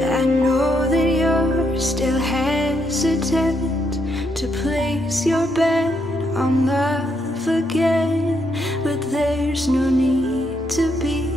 I know that you're still hesitant to place your bet on love again, but there's no need to be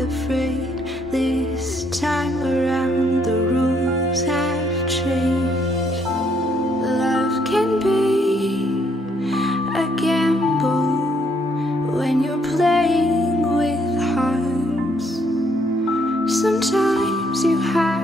afraid this time around. The rules have changed. Love can be a gamble when you're playing with hearts. Sometimes you have.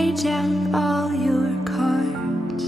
Lay down all your cards.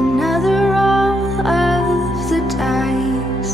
Another roll of the dice,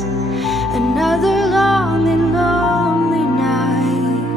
another long and lonely night,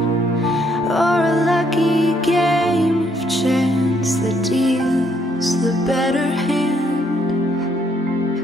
or a lucky game of chance that deals the better hand.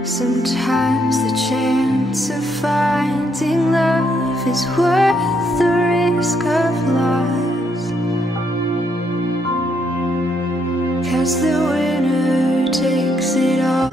Sometimes the chance of finding love is worth the risk of loss. Cause the winner takes it all.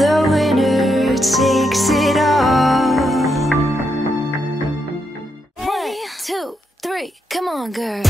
The winner takes it all. One, two, three, come on, girl.